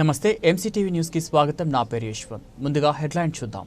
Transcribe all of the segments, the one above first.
నమస్తే ఎంసీటీవీ న్యూస్కి స్వాగతం. నా పేరు యశ్వంత్. ముందుగా హెడ్లైన్ చూద్దాం.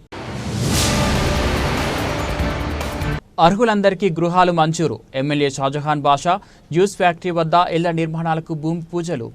అర్హులందరికీ గృహాలు మంజూరు. MLA Shahjahan Basha juice factory వద్ద ఇళ్ళ నిర్మాణాలకు భూమి పూజలు.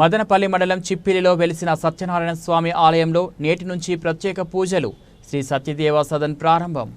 మదనపల్లి మండలం చిప్పిలిలో వెలిసిన సత్యనారాయణ స్వామి ఆలయంలో నేటి నుంచి ప్రత్యేక పూజలు. శ్రీ సత్యదేవ సదన్ ప్రారంభం.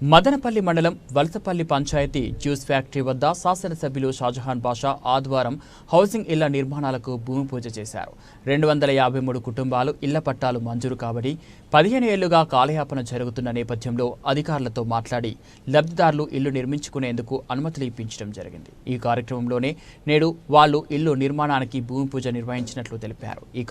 మదనపల్లి మండలం వలసపల్లి పంచాయతీ జ్యూస్ ఫ్యాక్టరీ వద్ద శాసనసభ్యులు షాజహాన్ బాషా ఆదివారం హౌసింగ్ ఇళ్ళ నిర్మాణాలకు భూమి పూజ చేశారు. రెండు వందల యాభై మూడు కుటుంబాలు ఇళ్ళ పట్టాలు మంజూరు కాబడి పదిహేను ఏళ్ళుగా కాలయాపన జరుగుతున్న నేపథ్యంలో అధికారులతో మాట్లాడి లబ్ధిదారులు ఇల్లు నిర్మించుకునేందుకు అనుమతులు ఇప్పించడం జరిగింది. ఈ కార్యక్రమంలోనే నేడు వాళ్ళు ఇల్లు నిర్మాణానికి భూమి పూజ నిర్వహించినట్లు తెలిపారు. ఈ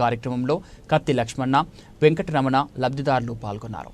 కార్యక్రమంలో కత్తి లక్ష్మణ వెంకటరమణ లబ్ధిదారులు పాల్గొన్నారు.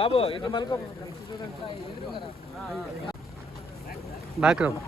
బాబు ఇటు మనకు బ్యాక్గ్రౌండ్.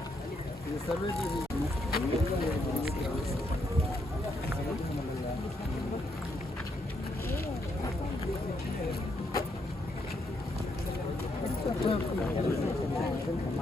సమర్పయామి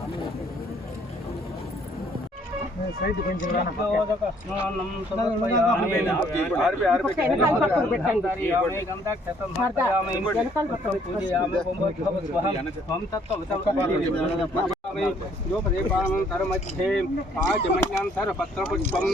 అమృతం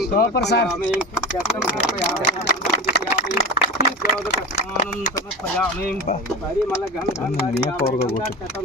स्वप्रसाद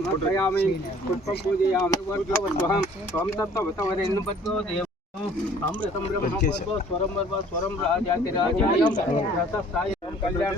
पूजयामी पुष्प पूजयामी वर्गवत्व तत्व देव కళ్యాణ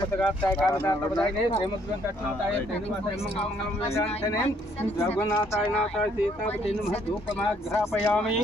రఘునాథాయ నాథాయ సీతాపతి ధూపమాగ్రాపయామి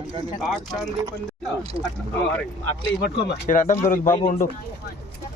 అట్లా పట్టుకోమా అడ్డం దొరికి బాబు ఉండు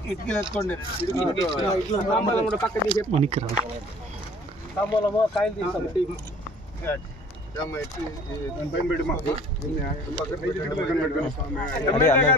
ఇటుకలు పక్క తీసి ఉనికి తాంబూలము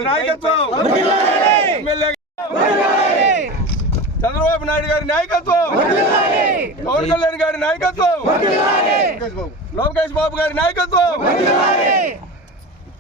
కాయలు తీస్తాం చంద్రబాబు నాయుడు గారి నాయకత్వం పవన్ కళ్యాణ్ గారి నాయకత్వం లోకేష్ బాబు గారి నాయకత్వం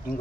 ఉమ్,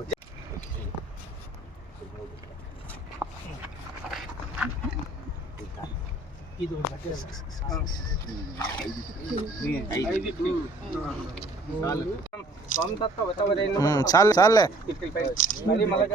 చాలే చాలే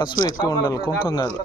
పసుపు ఎక్కువ ఉండాలి కుంకం కాదు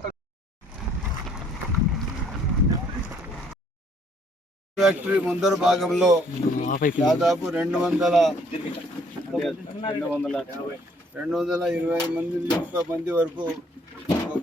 ఫ్యాక్టరీ ముందర భాగంలో దాదాపు రెండు వందల రెండు వందల ఇరవై మంది ముప్పై మంది వరకు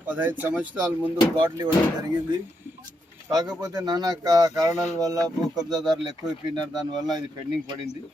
పదహైదు సంవత్సరాల ముందు ప్లాట్లు ఇవ్వడం జరిగింది. కాకపోతే నానా కా- కారణాల వల్ల భూ కబ్జాదారులు ఎక్కువైపోయినారు. దానివల్ల ఇది పెండింగ్ పడింది.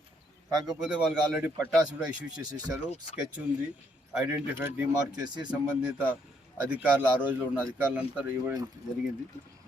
కాకపోతే వాళ్ళకి ఆల్రెడీ పట్టాస్ కూడా ఇష్యూ చేసేసారు. స్కెచ్ ఉంది. ఐడెంటిఫై డిమార్క్ చేసి సంబంధిత అధికారులు ఆ రోజులో ఉన్న అధికారులంతా ఇవ్వడం జరిగింది.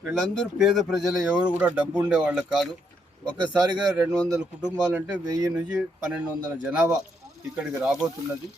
వీళ్ళందరూ పేద ప్రజలు. ఎవరు కూడా డబ్బు ఉండే వాళ్ళు కాదు. ఒక్కసారిగా రెండు వందల కుటుంబాలు అంటే వెయ్యి నుంచి పన్నెండు వందల జనాభా ఇక్కడికి రాబోతున్నది.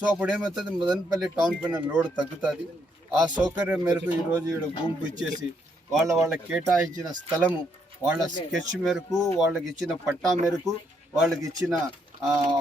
సో అప్పుడు ఏమవుతుంది? మదనపల్లి టౌన్ పైన లోడ్ తగ్గుతుంది. ఆ సౌకర్యం మేరకు ఈరోజు ఇక్కడ గుంపు ఇచ్చేసి వాళ్ళ వాళ్ళ కేటాయించిన స్థలము వాళ్ళ స్కెచ్ మేరకు వాళ్ళకి ఇచ్చిన పట్టా మేరకు వాళ్ళకి ఇచ్చిన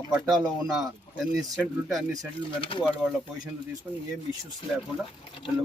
పట్టాలో ఉన్న ఎన్ని సెంట్లు ఉంటే అన్ని సెంట్ల మేరకు వాళ్ళ వాళ్ళ పొజిషన్లు తీసుకొని ఏం ఇష్యూస్ లేకుండా వీళ్ళు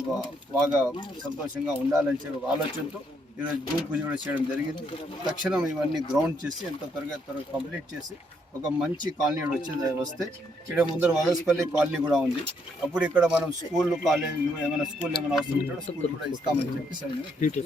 బాగా సంతోషంగా ఉండాలని చెప్పి ఒక ఆలోచనతో ఈరోజు భూమి పూజ కూడా చేయడం జరిగింది. తక్షణం ఇవన్నీ గ్రౌండ్ చేసి ఎంత త్వరగా త్వరగా కంప్లీట్ చేసి ఒక మంచి కాలనీ వచ్చేది వస్తే ఇక్కడ ముందర వలసపల్లి కాలనీ కూడా ఉంది. అప్పుడు ఇక్కడ మనం స్కూల్ కాలేజీలు ఏమైనా స్కూల్ ఏమైనా అవసరం కూడా స్కూల్ కూడా ఇస్తామని చెప్పేసి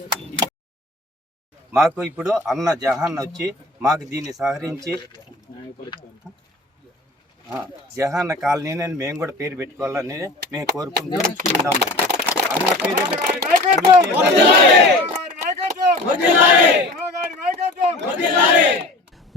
మాకు ఇప్పుడు అన్న జహాన్ వచ్చి మాకు దీన్ని సహకరించి ఆ, జహాన్ కాలనీ అని మేము కూడా పేరు పెట్టుకోవాలని మేము కోరుకుంటున్నాం అన్న పేరు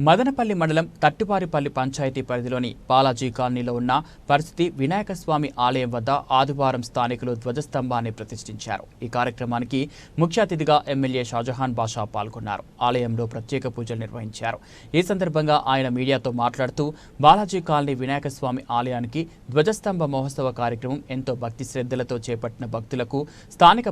మదనపల్లి మండలం తట్టిపారిపల్లి పంచాయతీ పరిధిలోని బాలాజీ కాలనీలో ఉన్న పరిస్థితి వినాయక స్వామి ఆలయం వద్ద ఆదివారం స్థానికులు ధ్వజస్తంభాన్ని ప్రతిష్ఠించారు. ఈ కార్యక్రమానికి ముఖ్య అతిథిగా ఎమ్మెల్యే షాజహాన్ బాషా పాల్గొన్నారు. ఆలయంలో ప్రత్యేక పూజలు నిర్వహించారు. ఈ సందర్భంగా ఆయన మీడియాతో మాట్లాడుతూ బాలాజీ కాలనీ వినాయక స్వామి ఆలయానికి ధ్వజస్తంభ మహోత్సవ కార్యక్రమం ఎంతో భక్తి శ్రద్ధలతో చేపట్టిన భక్తులకు స్థానిక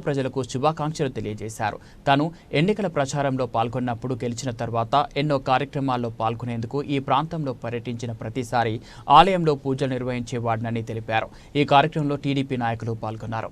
ప్రజలకు శుభాకాంక్షలు తెలియజేశారు. తాను ఎన్నికల ప్రచారంలో పాల్గొన్నప్పుడు గెలిచిన తర్వాత ఎన్నో కార్యక్రమాలు కార్యక్రమాల్లో పాల్గొనేందుకు ఈ ప్రాంతంలో పర్యటించిన ప్రతిసారి ఆలయంలో పూజలు నిర్వహించేవాడినని తెలిపారు. ఈ కార్యక్రమంలో టీడీపీ నాయకులు పాల్గొన్నారు.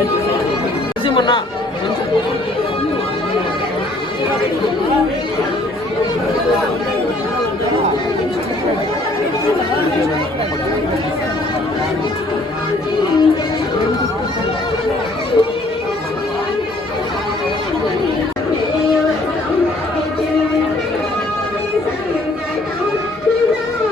and designing.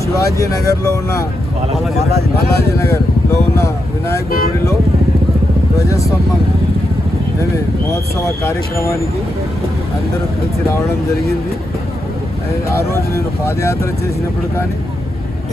శివాజీ నగర్లో ఉన్న బాలాజీ నగర్లో ఉన్న వినాయకుడి గుడిలో ధ్వజస్తంభం మహోత్సవ కార్యక్రమానికి అందరూ కలిసి రావడం జరిగింది. ఆ- ఆ రోజు నేను పాదయాత్ర చేసినప్పుడు కానీ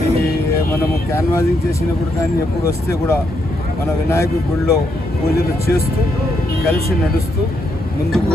ఈ మనము క్యాన్వాసింగ్ చేసినప్పుడు కానీ ఎప్పుడు వస్తే కూడా మన వినాయకుడి గుడిలో పూజలు చేస్తూ కలిసి నడుస్తూ ముందుకు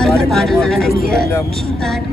కార్యక్రమాలు చేస్తూ వెళ్ళాము.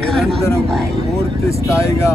నిరంతరం పూర్తి స్థాయిగా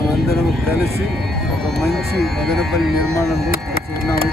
మనమందరం కలిసి ఒక మంచి మదనపల్లి నిర్మాణం చేస్తున్నాము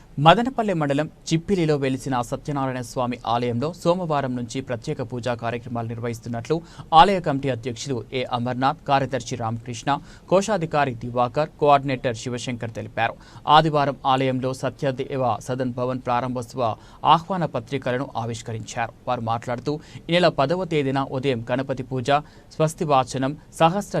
మదనపల్లె మండలం చిప్పిలిలో వెలిసిన సత్యనారాయణ స్వామి ఆలయంలో సోమవారం నుంచి ప్రత్యేక పూజా కార్యక్రమాలు నిర్వహిస్తున్నట్లు ఆలయ కమిటీ అధ్యక్షులు ఏ అమర్నాథ్ కార్యదర్శి రామకృష్ణ కోశాధికారి దివాకర్ కోఆర్డినేటర్ శివశంకర్ తెలిపారు. ఆదివారం ఆలయంలో సత్యదేవ సదన్ భవన్ ప్రారంభోత్సవ ఆహ్వాన పత్రికలను ఆవిష్కరించారు. వారు మాట్లాడుతూ ఈ నెల పదవ తేదీన ఉదయం గణపతి పూజ స్వస్తివాచనం సహస్ర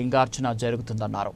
లింగార్చన జరుగుతుందన్నారు.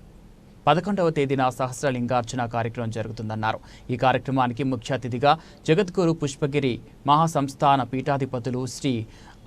పదకొండవ తేదీన సహస్రలింగార్చన కార్యక్రమం జరుగుతుందన్నారు. ఈ కార్యక్రమానికి ముఖ్య అతిథిగా జగద్గురు పుష్పగిరి మహాసంస్థాన పీఠాధిపతులు శ్రీ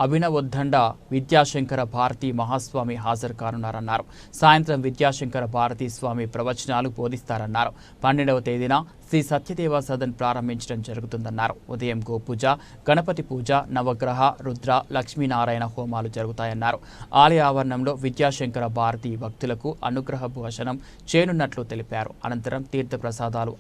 అభినవోద్దండ విద్యాశంకర భారతి మహాస్వామి హాజరు కానున్నారన్నారు. సాయంత్రం విద్యాశంకర భారతి స్వామి ప్రవచనాలు బోధిస్తారన్నారు. పన్నెండవ తేదీన శ్రీ సత్యదేవ సదన్ ప్రారంభించడం జరుగుతుందన్నారు. ఉదయం గోపూజ గణపతి పూజ నవగ్రహ రుద్ర లక్ష్మీనారాయణ హోమాలు జరుగుతాయన్నారు. ఆలయ ఆవరణంలో విద్యాశంకర భారతి భక్తులకు అనుగ్రహ భాషణం చేయనున్నట్లు తెలిపారు. అనంతరం తీర్థ ప్రసాదాలు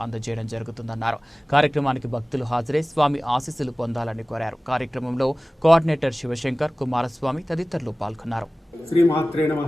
అందజేయడం జరుగుతుందన్నారు. కార్యక్రమానికి భక్తులు హాజరై స్వామి ఆశీస్సులు పొందాలని కోరారు. కార్యక్రమంలో కోఆర్డినేటర్ శివశంకర్ కుమారస్వామి తదితరులు పాల్గొన్నారు. శ్రీమాత్రే నమ.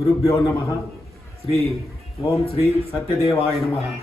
గురుభ్యో నమ. శ్రీ ఓం శ్రీ సత్యదేవాయ నమ.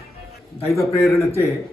దైవ ప్రేరణచే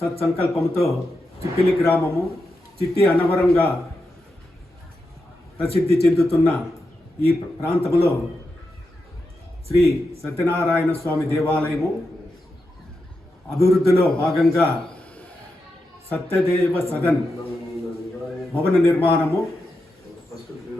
సత్సంకల్పంతో చిప్పిలి గ్రామము చిట్టి అనవరంగా ప్రసిద్ధి చెందుతున్న ఈ ప్రాంతంలో శ్రీ సత్యనారాయణ స్వామి దేవాలయము అభివృద్ధిలో భాగంగా సత్యదేవ సదన్ భవన నిర్మాణము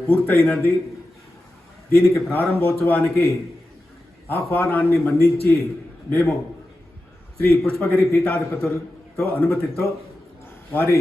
పూర్తయినది. దీనికి ప్రారంభోత్సవానికి ఆహ్వానాన్ని మన్నించి మేము శ్రీ పుష్పగిరి పీఠాధిపతులతో అనుమతితో వారి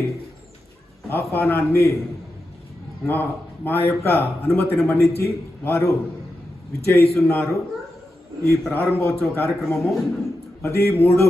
ఆహ్వానాన్ని మా మా యొక్క అనుమతిని మన్నించి వారు విజయిస్తున్నారు ఈ ప్రారంభోత్సవ కార్యక్రమము పది మూడు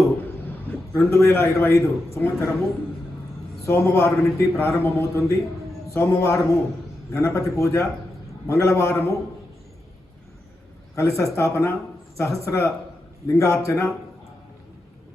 రెండు వేల ఇరవై ఐదు సంవత్సరము సోమవారం నుండి ప్రారంభమవుతుంది. సోమవారము గణపతి పూజ మంగళవారము కలశ స్థాపన సహస్ర లింగార్చన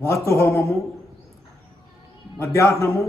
వాస్తుహోమము మధ్యాహ్నము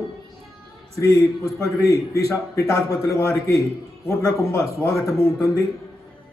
శ్రీ పుష్పగిరి పీఠ పీఠాధిపతుల వారికి పూర్ణకుంభ స్వాగతము ఉంటుంది.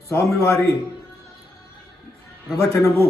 స్వామివారి ప్రవచనము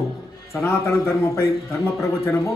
సనాతన ధర్మంపై ధర్మ ప్రవచనము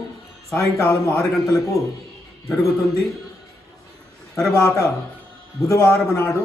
సాయంకాలం ఆరు గంటలకు జరుగుతుంది. తర్వాత బుధవారం నాడు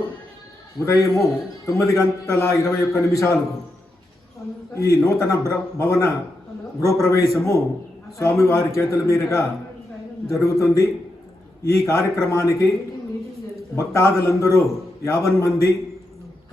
ఉదయము తొమ్మిది గంటల ఇరవై ఒక్క నిమిషాలకు ఈ నూతన భవన గృహప్రవేశము స్వామివారి చేతుల మీదుగా జరుగుతుంది. ఈ కార్యక్రమానికి భక్తాదులందరూ యావన్ మంది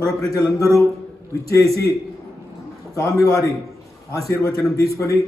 పురప్రజలందరూ విచ్చేసి స్వామివారి ఆశీర్వచనం తీసుకొని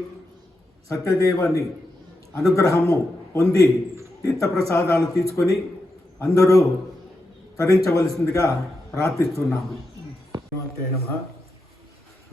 సత్యదేవాన్ని అనుగ్రహము పొంది తీర్థప్రసాదాలు తీసుకొని అందరూ తరించవలసిందిగా ప్రార్థిస్తున్నాము. నమ.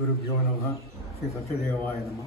గురుభ్యో నమ. శ్రీ సత్యదేవాయ నమ.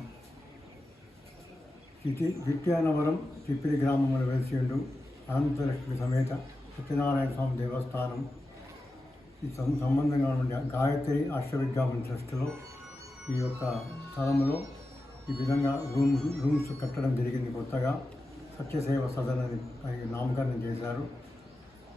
స్థితి విద్యానవరం చిప్పిరి గ్రామంలో వెలిసిండు అనంతలక్ష్మి సమేత సత్యనారాయణ స్వామి దేవస్థానం. ఈ సంబంధంగా ఉండే గాయత్రి అష్టవిద్యామం ట్రస్టులో ఈ యొక్క స్థలంలో ఈ విధంగా రూమ్ రూమ్స్ కట్టడం జరిగింది కొత్తగా. సత్యసేవ సదన్ అని నామకరణం చేశారు.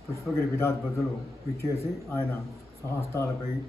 పుష్పగిరి పీఠాధిపతులు విచ్చేసి ఆయన సహస్తాలపై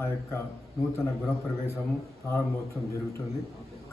ఆ యొక్క నూతన గృహప్రవేశము ప్రారంభోత్సవం జరుగుతుంది.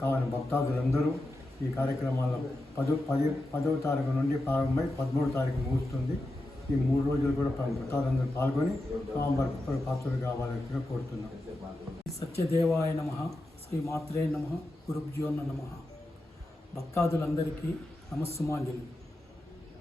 కావున భక్తాదులందరూ ఈ కార్యక్రమాల్లో పదో పది పదవ తారీఖు నుండి ప్రారంభమై పదమూడు తారీఖు ముగుస్తుంది. ఈ మూడు రోజులు కూడా భక్తాదులందరూ పాల్గొని స్వామివారి పాత్రలు కావాలని కోరుతున్నాం. సత్యదేవాయ నమ శ్రీ మాత్రే నమ గురుభ్యో నమ. భక్తాదులందరికీ నమస్సుమాంజలి.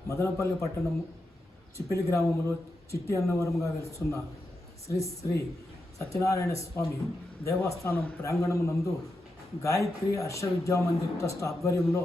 మదనపల్లి పట్టణం చిప్పిలి గ్రామంలో చిట్టి అన్నవరంగా వెలుస్తున్న శ్రీ శ్రీ సత్యనారాయణ స్వామి దేవస్థానం ప్రాంగణం నందు గాయత్రి హర్ష విద్యా మందిర్ ట్రస్ట్ ఆధ్వర్యంలో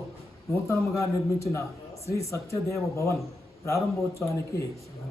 నూతనముగా నిర్మించిన శ్రీ సత్యదేవ భవన్ ప్రారంభోత్సవానికి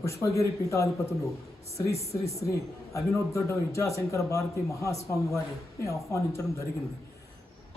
పుష్పగిరి పీఠాధిపతులు శ్రీ శ్రీ శ్రీ అభినోద్దొడ్డ విద్యాశంకర భారతి మహాస్వామి వారిని ఆహ్వానించడం జరిగింది.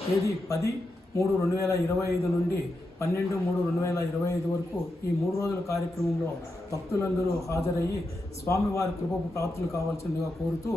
తేదీ పది మూడు రెండు వేల ఇరవై ఐదు నుండి పన్నెండు మూడు రెండు వేల ఇరవై ఐదు వరకు ఈ మూడు రోజుల కార్యక్రమంలో భక్తులందరూ హాజరయ్యి స్వామివారి కృపకు ప్రాప్తులు కావాల్సిందిగా కోరుతూ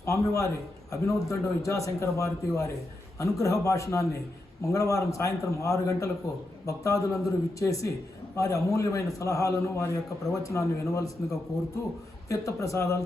స్వామివారి అభినోద్దండ విద్యాశంకర భారతి వారి అనుగ్రహ భాషణాన్ని మంగళవారం సాయంత్రం ఆరు గంటలకు భక్తాదులందరూ విచ్చేసి వారి అమూల్యమైన సలహాలను వారి యొక్క ప్రవచనాన్ని వినవలసిందిగా కోరుతూ తీర్థ ప్రసాదాలు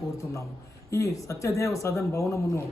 కోరుతున్నాము ఈ సత్యదేవ సదన్ భవనమును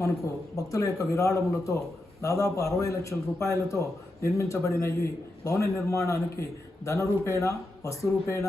మనకు భక్తుల యొక్క విరాళములతో దాదాపు అరవై లక్షల రూపాయలతో నిర్మించబడిన ఈ భవన నిర్మాణానికి ధన రూపేణ వస్తు రూపేణ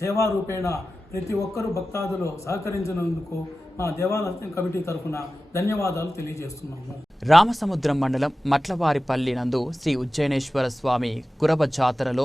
సేవా రూపేణ ప్రతి ఒక్కరూ భక్తాదులు సహకరించినందుకు మా దేవాలయం కమిటీ తరఫున ధన్యవాదాలు తెలియజేస్తున్నాము. రామసముద్రం మండలం మట్లవారిపల్లి నందు శ్రీ ఉజ్జయినేశ్వర స్వామి కురబ జాతరలో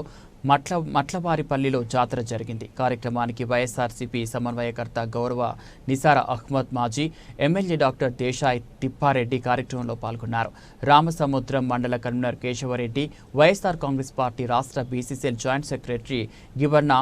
మట్ల మట్లవారిపల్లిలో జాతర జరిగింది. కార్యక్రమానికి వైఎస్ఆర్సీపీ సమన్వయకర్త గౌరవ నిసార అహ్మద్ మాజీ ఎమ్మెల్యే డాక్టర్ దేశాయ్ తిప్పారెడ్డి కార్యక్రమంలో పాల్గొన్నారు. రామసముద్రం మండల convener Keshava Reddy YSR Congress party రాష్ట్ర బీసీసీఎల్ జాయింట్ సెక్రటరీ గివర్న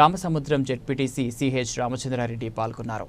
రామసముద్రం జెడ్పీటీసీ సిహెచ్ రామచంద్రారెడ్డి పాల్గొన్నారు.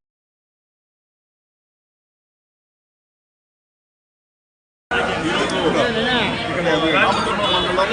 మన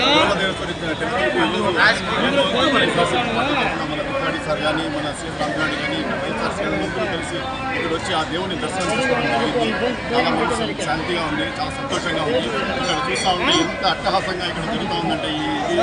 సార్ కానీ మన శ్రీ రామనాయుడు కానీ వైఎస్ఆర్ శ్రీ కలిసి ఇక్కడ వచ్చి ఆ దేవుని దర్శనం చేసుకోవడం జరిగింది. చాలా మనసు శాంతిగా ఉంది చాలా సంతోషంగా ఉంది. ఇక్కడ చూస్తూ ఉంటే ఎంత అట్టహాసంగా ఇక్కడ జరుగుతూ ఉందంటే ఈ ఇది.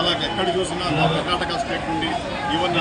అలాగే ఎక్కడ చూసినా కర్ణాటక స్టేట్ నుండి ఈవెన్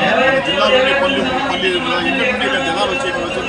జిల్లా నుండి పల్లి పల్లి నుండి ఇక్కడ జనాలు వచ్చి ఇక్కడ వచ్చి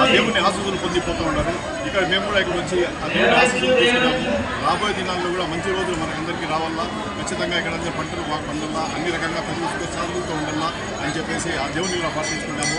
ఆ దేవుని ఆశీస్సులు పొందిపోతూ ఉన్నారు. ఇక్కడ మేము కూడా ఇక్కడ వచ్చి ఆ దేవుని ఆశీస్సులు తీసుకున్నాము. రాబోయే దినాల్లో కూడా మంచి రోజులు మనకందరికీ రావాలా. ఖచ్చితంగా ఇక్కడ అందరి పంటలు బాగా అన్ని రకంగా ప్రజలకు సాగుతూ ఉండాలా అని చెప్పేసి ఆ దేవుని కూడా ప్రార్థించుకున్నాము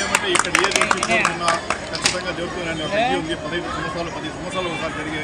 ఏమంటే ఇక్కడ ఏ దేవుడి కోరుకున్నా ఖచ్చితంగా జరుగుతుందని ఒక ఇది ఉంది. పదహైదు సంవత్సరాలు పది సంవత్సరాలు ఒకసారి జరిగే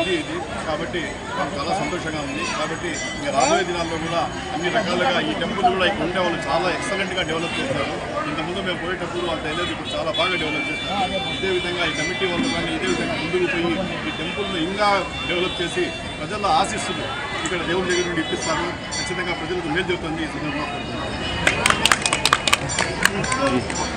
ఇది ఇది. కాబట్టి మాకు చాలా సంతోషంగా ఉంది. కాబట్టి ఇంకా రాబోయే దినాల్లో కూడా అన్ని రకాలుగా ఈ టెంపుల్ కూడా ఇక్కడ ఉండే వాళ్ళు చాలా ఎక్సలెంట్గా డెవలప్ చేస్తారు. ఇంతకుముందు మేము పోయేటప్పుడు అంత వెళ్ళేది ఇప్పుడు చాలా బాగా డెవలప్ చేస్తారు. ఇదే విధంగా ఈ కమిటీ వాళ్ళు కానీ ఇదే విధంగా ముందుకు పోయి ఈ టెంపుల్ను ఇంకా డెవలప్ చేసి ప్రజల ఆశిస్తుంది ఇక్కడ దేవుడి దగ్గర నుండి ఇప్పిస్తారు ఖచ్చితంగా ప్రజలకు మేలు జరుగుతుంది ఈ సందర్భంగా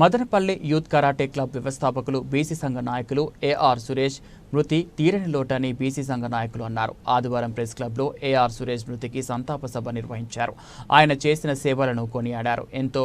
మదనపల్లి యూత్ కరాటే క్లబ్ వ్యవస్థాపకులు బీసీ సంఘ నాయకులు ఏఆర్ సురేష్ మృతి తీరని లోటని బీసీ సంఘ నాయకులు అన్నారు. ఆదివారం ప్రెస్ క్లబ్లో ఏఆర్ సురేష్ మృతికి సంతాప సభ నిర్వహించారు. ఆయన చేసిన సేవలను కొనియాడారు. ఎంతో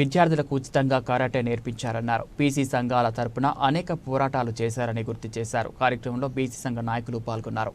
విద్యార్థులకు ఉచితంగా కరాటే నేర్పించారన్నారు. బీసీ సంఘాల తరపున అనేక పోరాటాలు చేశారని గుర్తు చేశారు. కార్యక్రమంలో బీసీ సంఘ నాయకులు పాల్గొన్నారు.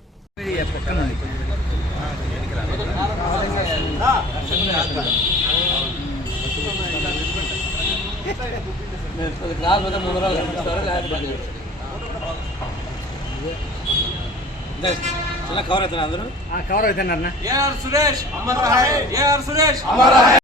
ఏఆర్ సురేష్? అమర్ రహే. ఏఆర్ సురేష్? అమర్ రహే.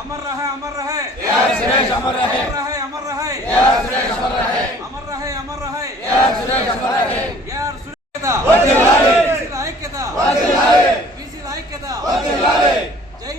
అమర్ రహే అమర్ రహే ఏఆర్ సురేష్ అమర్ రహే అమర్ రహే ఏఆర్ సురేష్ అమర్ రహే అమర్ రహే అమర్ రహే ఏఆర్ సురేష్ అమర్ రహే ఏఆర్ సురేష్ వర్ధిల్లాలి బీసీ ఐక్యత వర్ధిల్లాలి బీసీ ఐక్యత వర్ధిల్లాలి జై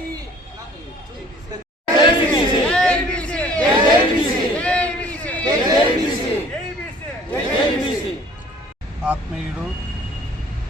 ఆత్మీయుడు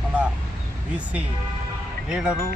మన బీసీ లీడరు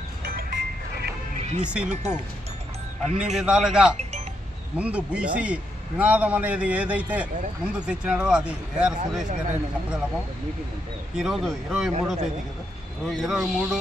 బీసీలకు అన్ని విధాలుగా ముందు బీసీ నినాదం అనేది ఏదైతే ముందు తెచ్చినాడో అది ఏఆర్ సురేష్ గారు అని చెప్పగలము. ఈరోజు ఇరవై మూడో తేదీ కదా. ఇరవై- మూడు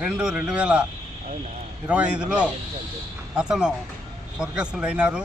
రెండు రెండు వేల ఇరవై ఐదులో అతను స్వర్గస్థులైనారు.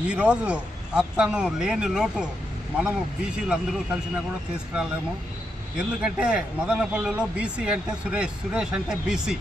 ఈరోజు అతను లేని లోటు మనము బీసీలు అందరూ కలిసినా కూడా తీసుకురాలేము. ఎందుకంటే మదనపల్లిలో బీసీ అంటే సురేష్ సురేష్ అంటే బీసీ.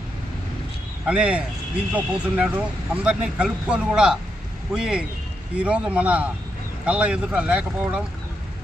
అనే దీంట్లో పోతున్నాడు అందరినీ కలుపుకొని కూడా పోయి ఈరోజు మన కళ్ళ ఎదుట లేకపోవడం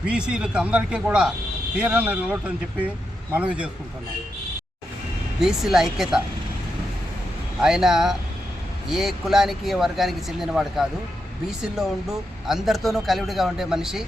బీసీలకు అందరికీ కూడా తీరని లోటు అని చెప్పి మనవి చేసుకుంటున్నాం. బీసీల ఐక్యత. ఆయన ఏ కులానికి ఏ వర్గానికి చెందినవాడు కాదు. బీసీల్లో ఉండు అందరితోనూ కలివిడిగా ఉండే మనిషి.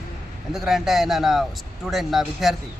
ఎందుకంటే ఆయన నా స్టూడెంట్ నా విద్యార్థి.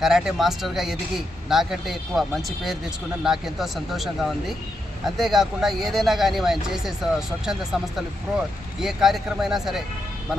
కరాటే మాస్టర్గా ఎదిగి నాకంటే ఎక్కువ మంచి పేరు తెచ్చుకున్నాను నాకెంతో సంతోషంగా ఉంది. అంతేకాకుండా ఏదైనా కానీ ఆయన చేసే స్వ- స్వచ్ఛంద సంస్థలు ప్రో ఏ కార్యక్రమైనా సరే మన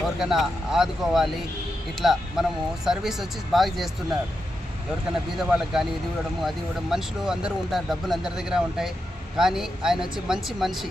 ఎవరికైనా ఆదుకోవాలి. ఇట్లా మనము సర్వీస్ వచ్చి బాగా చేస్తున్నాడు. ఎవరికైనా బీద వాళ్ళకి కానీ ఇది ఇవ్వడం అది ఇవ్వడం మనుషులు అందరూ ఉంటారు డబ్బులు అందరి దగ్గర ఉంటాయి. కానీ ఆయన వచ్చి మంచి మనిషి.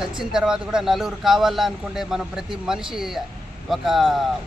చచ్చిన తర్వాత కూడా నలుగురు కావాలా అనుకుంటే మనం ప్రతి మనిషి ఒక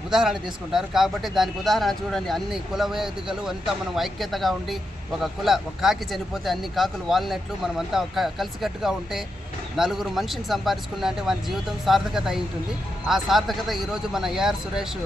ఉదాహరణ తీసుకుంటారు. కాబట్టి దానికి ఉదాహరణ చూడండి. అన్ని కుల వేదికలు అంతా మనం ఐక్యతగా ఉండి ఒక కుల ఒక కాకి చనిపోతే అన్ని కాకులు వాలినట్లు మనం అంతా ఒక కలిసికట్టుగా ఉంటే నలుగురు మనిషిని సంపాదించుకున్నా అంటే వాని జీవితం సార్థకత అయి ఉంటుంది. ఆ సార్థకత ఈరోజు మన ఏఆర్ సురేష్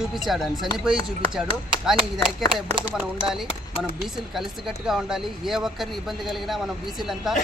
చూపించాడు అని చనిపోయి చూపించాడు. కానీ ఇది ఐక్యత ఎప్పుడు మనం ఉండాలి? మనం బీసీలు కలిసికట్టుగా ఉండాలి. ఏ ఒక్కరిని ఇబ్బంది కలిగినా మనం బీసీలంతా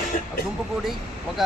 గుంపు కూడి ఒక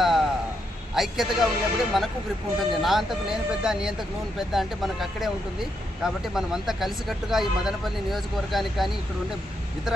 ఐక్యతగా ఉన్నప్పుడే మనకు గ్రిప్ ఉంటుంది. నా అంతకు నేను పెద్ద నీ అంతకు నువ్వు పెద్ద అంటే మనకు అక్కడే ఉంటుంది. కాబట్టి మనం అంతా కలిసికట్టుగా ఈ మదనపల్లి నియోజకవర్గానికి కానీ ఇక్కడ ఉండే ఇతర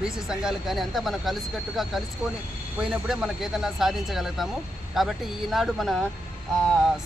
బీసీ సంఘాలకు కానీ అంతా మనం కలిసికట్టుగా కలుసుకొని పోయినప్పుడే మనకి ఏదైనా సాధించగలుగుతాము. కాబట్టి ఈనాడు మన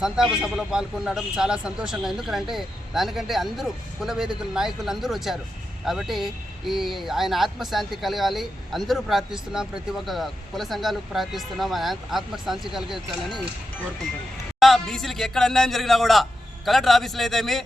సంతాప సభలో పాల్గొనడం చాలా సంతోషంగా ఎందుకంటే దానికంటే అందరూ కుల వేదికల నాయకులు అందరూ వచ్చారు. కాబట్టి ఈ ఆయన ఆత్మశాంతి కలగాలి. అందరూ ప్రార్థిస్తున్నాం ప్రతి ఒక్క కుల సంఘాలకు ప్రార్థిస్తున్నాం ఆయన ఆత్మశాంతి కలిగించాలని కోరుకుంటున్నాం. బీసీలకి ఎక్కడ అన్యాయం జరిగినా కూడా కలెక్టర్ ఆఫీసులో అయితేమి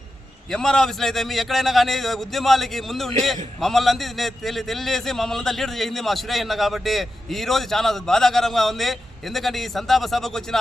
ఎంఆర్ ఆఫీసులో అయితేమి ఎక్కడైనా కానీ ఉద్యమాలకి ముందు ఉండి మమ్మల్ని అంతా తెలియజేసి మమ్మల్ని అంతా లీడర్ చేసింది మా శ్రేయన్న కాబట్టి ఈరోజు చాలా బాధాకరంగా ఉంది. ఎందుకంటే ఈ సంతాప సభకు వచ్చిన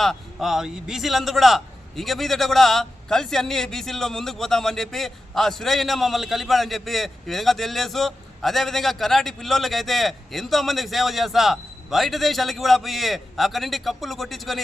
ఈ బీసీలందరూ కూడా ఇంక మీదట కూడా కలిసి అన్ని బీసీల్లో ముందుకు పోతామని చెప్పి ఆ సురేయన్న మమ్మల్ని కలిపాడని చెప్పి ఈ విధంగా తెలియజేసు అదేవిధంగా కరాటి పిల్లోళ్ళకి అయితే ఎంతోమందికి సేవ చేస్తా బయట దేశాలకి కూడా పోయి అక్కడి నుండి కప్పులు కొట్టించుకొని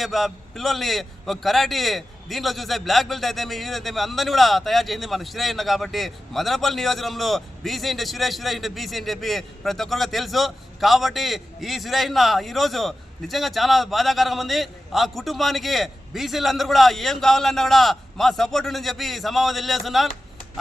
పిల్లల్ని ఒక కరాటి దీంట్లో చూసే బ్లాక్ బెల్ట్ అయితే అయితే అందరినీ కూడా తయారు చేయింది మన శ్రేయన్న కాబట్టి మదనపల్లి నియోజకవర్గంలో బీసీ అంటే సురేష్ సురేష్ అంటే బీసీ అని చెప్పి ప్రతి ఒక్కరికి తెలుసు. కాబట్టి ఈ సురేషన్న ఈరోజు నిజంగా చాలా బాధాకరంగా ఉంది. ఆ కుటుంబానికి బీసీలందరూ కూడా ఏం కావాలన్నా కూడా మా సపోర్ట్ ఉందని చెప్పి సమావేశం తెలియజేస్తున్నాను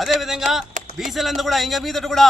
అదేవిధంగా బీసీలందరూ కూడా ఇంక మీదట కూడా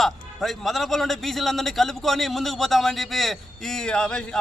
మదనపల్లి ఉండే బీసీలందరినీ కలుపుకొని ముందుకు పోతామని చెప్పి ఈ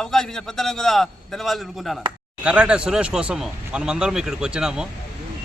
అవకాశం ఇచ్చిన పెద్దలను కూడా ధన్యవాదాలు అనుకుంటాను కర్రాట సురేష్ కోసము మనమందరం ఇక్కడికి వచ్చినాము.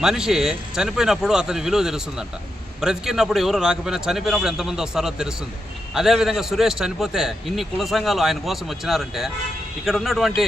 మనిషి చనిపోయినప్పుడు అతని విలువ తెలుస్తుందంట. బ్రతికినప్పుడు ఎవరు రాకపోయినా చనిపోయినప్పుడు ఎంతమంది వస్తారో తెలుస్తుంది. అదేవిధంగా సురేష్ చనిపోతే ఇన్ని కుల సంఘాలు ఆయన కోసం వచ్చినారంటే ఇక్కడ ఉన్నటువంటి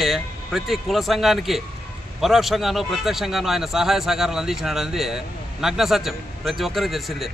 ప్రతి కుల సంఘానికి పరోక్షంగానో ప్రత్యక్షంగానో ఆయన సహాయ సహకారాలు అందించినాడనేది నగ్న సత్యం. ప్రతి ఒక్కరికి తెలిసిందే.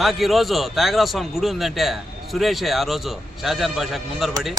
నాకు ఈరోజు త్యాగరాజస్వామి గుడి ఉందంటే సురేషే ఆ రోజు షాజాన్ భాషకు ముందరపడి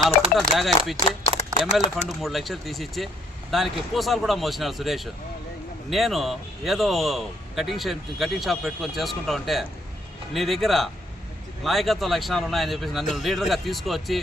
నాలుగు పుట్టలు జాగా ఇప్పించి ఎమ్మెల్యే ఫండ్ మూడు లక్షలు తీసిచ్చి దానికి పూసాలు కూడా మోసినాడు సురేష్. నేను ఏదో కటింగ్ షాప్ కటింగ్ షాప్ పెట్టుకొని చేసుకుంటా ఉంటే నీ దగ్గర నాయకత్వ లక్షణాలు ఉన్నాయని చెప్పేసి నన్ను లీడర్గా తీసుకువచ్చి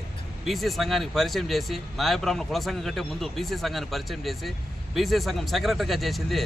బీసీ సంఘానికి పరిచయం చేసి నాయబ్రాహ్మణ కుల సంఘం కంటే ముందు బీసీ సంఘాన్ని పరిచయం చేసి బీసీ సంఘం సెక్రటరీగా చేసింది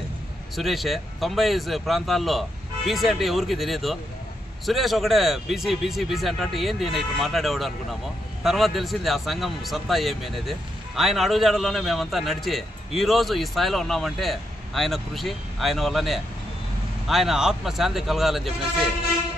సురేషే. తొంభై ప్రాంతాల్లో బీసీ అంటే ఎవరికి తెలియదు. సురేష్ ఒకటే బీసీ బీసీ బీసీ అంటే ఏంది నేను ఇట్లా మాట్లాడేవాడు అనుకున్నాము. తర్వాత తెలిసింది ఆ సంఘం సత్తా ఏమి అనేది. ఆయన అడుగుజాడలోనే మేమంతా నడిచి ఈరోజు ఈ స్థాయిలో ఉన్నామంటే ఆయన కృషి ఆయన వల్లనే ఆయన ఆత్మశాంతి కలగాలని చెప్పేసి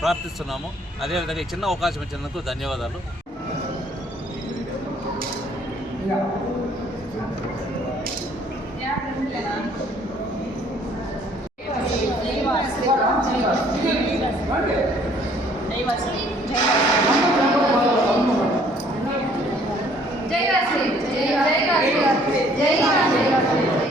ప్రార్థిస్తున్నాము. అదేవిధంగా చిన్న అవకాశం ఇచ్చినందుకు ధన్యవాదాలు.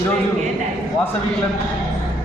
ఈరోజు వాసవి క్లబ్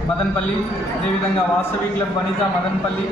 మదన్పల్లి అదేవిధంగా వాసవి క్లబ్ వనిత మదన్పల్లి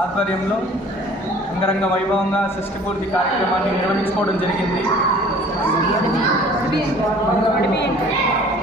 ఆధ్వర్యంలో అంగరంగ వైభవంగా షష్టిపూర్తి కార్యక్రమాన్ని నిర్వహించుకోవడం జరిగింది.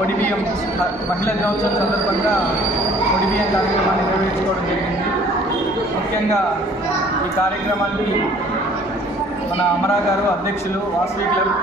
ఒడిబియ్యం మహిళా దినోత్సవం సందర్భంగా ఒడిబియ్యం కార్యక్రమాన్ని నిర్వహించుకోవడం జరిగింది. ముఖ్యంగా ఈ కార్యక్రమాన్ని మన అమరా గారు అధ్యక్షులు వాసవి క్లబ్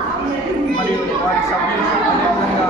మరియు వారి సభ్యులు అదేవిధంగా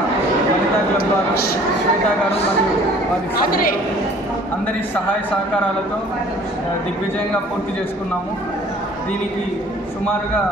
వనితా క్లబ్ వారు శ్వేత గారు మరియు వారి అందరి సహాయ సహకారాలతో దిగ్విజయంగా పూర్తి చేసుకున్నాము. దీనికి సుమారుగా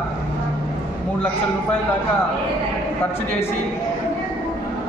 మూడు లక్షల రూపాయల దాకా ఖర్చు చేసి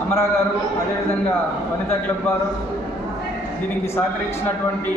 అమరా గారు అదేవిధంగా వనితా క్లబ్ వారు దీనికి సహకరించినటువంటి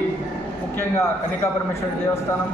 ముఖ్యంగా కనికా పరమేశ్వరి దేవస్థానం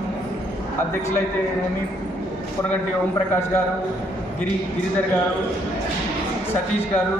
అధ్యక్షులైతే కొనగంటి ఓంప్రకాష్ గారు గిరి గిరిధర్ గారు సతీష్ గారు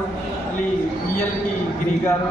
మళ్ళీ ఈఎల్కి గిరి గారు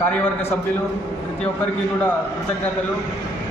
కార్యవర్గ సభ్యులు ప్రతి ఒక్కరికి కూడా కృతజ్ఞతలు.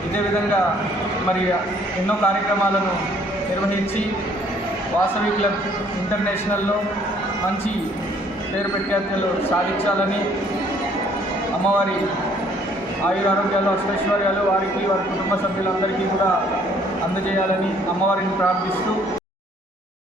ఇదే విధంగా మరి ఎన్నో కార్యక్రమాలను నిర్వహించి వాసవి క్లబ్ ఇంటర్నేషనల్లో మంచి పేరు ప్రఖ్యాతులు సాధించాలని అమ్మవారి ఆయుర ఆరోగ్యాలు అష్టైశ్వర్యాలు వారికి వారి కుటుంబ సభ్యులందరికీ కూడా అందజేయాలని అమ్మవారిని ప్రార్థిస్తూ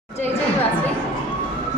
జై జై వాసవి.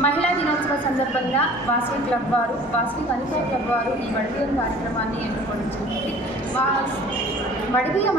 మహిళా దినోత్సవ సందర్భంగా వాసవి క్లబ్ వారు వాసవి వనితా క్లబ్ వారు ఈ వడిబియ్యం కార్యక్రమాన్ని ఎన్నుకోవడం జరిగింది వా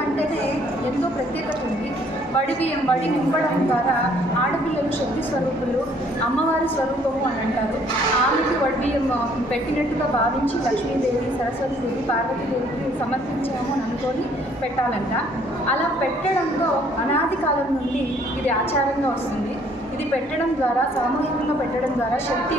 అంటేనే ఎంతో ప్రత్యేకత ఉంది. వడివి వడి నింపడం ద్వారా ఆడపిల్లలు శక్తి స్వరూపులు అమ్మవారి స్వరూపము అని అంటారు. ఆమెకి వడిబియ్యం పెట్టినట్టుగా భావించి లక్ష్మీదేవి సరస్వతీదేవి పార్వతీదేవికి సమర్పించాము అని అనుకొని పెట్టాలంట. అలా పెట్టడంతో అనాది కాలం నుండి ఇది ఆచారంగా వస్తుంది. ఇది పెట్టడం ద్వారా సామూహికంగా పెట్టడం ద్వారా శక్తి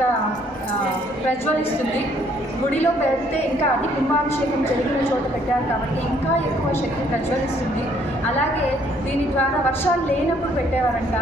ప్ర- ప్రజ్వలిస్తుంది. గుడిలో పెడితే ఇంకా అది కుంభాభిషేకం జరిగిన చోట పెట్టారు కాబట్టి ఇంకా ఎక్కువ శక్తి ప్రజ్వలిస్తుంది. అలాగే దీని ద్వారా వర్షాలు లేనప్పుడు పెట్టేవారంట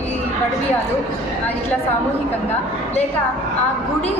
ఈ వడిబియాలు ఇట్లా సామూహికంగా. లేక ఆ గుడి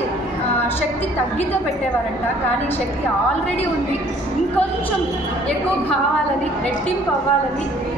శక్తి తగ్గితే పెట్టేవారంట కానీ శక్తి ఆల్రెడీ ఉంది. ఇంకొంచెం ఎక్కువ కావాలని రెట్టింపు అవ్వాలని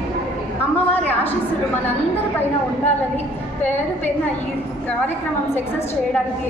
అమ్మవారి ఆశీస్సులు మనందరి పైన ఉండాలని పేరు పైన ఈ కార్యక్రమం సక్సెస్ చేయడానికి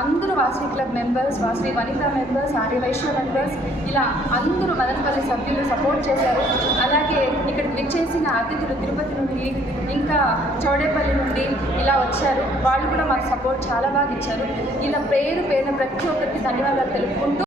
అందరూ Vasavi club members Vasavi Vanitha members Arya Vysya members ఇలా అందరూ మదనపల్లి సభ్యులు సపోర్ట్ చేశారు. అలాగే ఇక్కడ విచ్చేసిన అతిథులు తిరుపతి నుండి ఇంకా చౌడేపల్లి నుండి ఇలా వచ్చారు. వాళ్ళు కూడా మాకు సపోర్ట్ చాలా బాగా ఇచ్చారు. ఇలా పేరు పేరున ప్రతి ఒక్కరికి ధన్యవాదాలు తెలుపుకుంటూ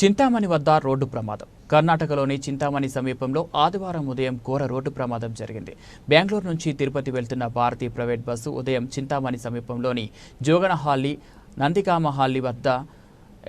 చింతామణి వద్ద రోడ్డు ప్రమాదం. కర్ణాటకలోని చింతామణి సమీపంలో ఆదివారం ఉదయం ఘోర రోడ్డు ప్రమాదం జరిగింది. బెంగళూరు నుంచి తిరుపతి వెళ్తున్న భారతీ ప్రైవేట్ బస్సు ఉదయం చింతామణి సమీపంలోని జోగనహాల్లి నందికామహాల్లి వద్ద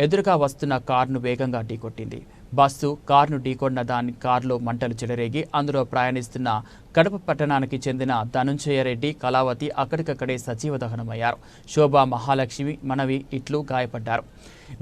ఎదురుగా వస్తున్న కారును వేగంగా ఢీకొట్టింది. బస్సు కారును ఢీకొన్న దాని కారులో మంటలు చెలరేగి అందులో ప్రయాణిస్తున్న కడప పట్టణానికి చెందిన ధనుంజయరెడ్డి కళావతి అక్కడికక్కడే సజీవ దహనమయ్యారు. శోభా మహాలక్ష్మి మనవి ఇట్లు గాయపడ్డారు.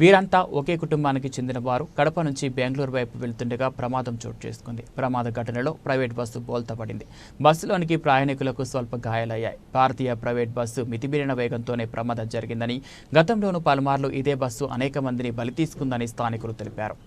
వీరంతా ఒకే కుటుంబానికి చెందిన వారు కడప నుంచి బెంగళూరు వైపు వెళ్తుండగా ప్రమాదం చోటు చేసుకుంది. ప్రమాద ఘటనలో ప్రైవేట్ బస్సు బోల్తపడింది. బస్సులోనికి ప్రయాణికులకు స్వల్ప గాయాలయ్యాయి. భారతీయ ప్రైవేట్ బస్సు మితిమీరిన వేగంతోనే ప్రమాదం జరిగిందని గతంలోనూ పలుమార్లు ఇదే బస్సు అనేక మందిని బలి తీసుకుందని స్థానికులు తెలిపారు.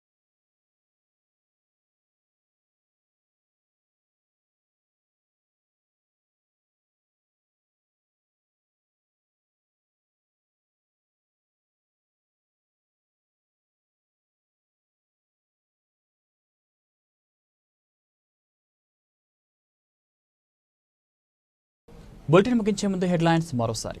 బులెటిన్ ముగించే ముందు హెడ్లైన్స్ మరోసారి.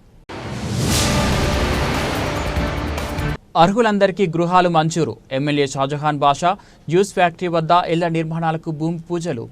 అర్హులందరికీ గృహాలు మంజూరు. MLA Shahjahan Basha juice factory వద్ద ఇళ్ళ నిర్మాణాలకు భూమి పూజలు.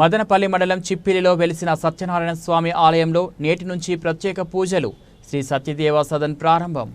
మదనపల్లి మండలం చిప్పిలిలో వెలిసిన సత్యనారాయణ స్వామి ఆలయంలో నేటి నుంచి ప్రత్యేక పూజలు. శ్రీ సత్యదేవ సదన్ ప్రారంభం.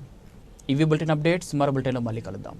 ఇవి బులెటిన్ అప్డేట్స్. మరో బులెటిన్లో మళ్ళీ కలుద్దాం.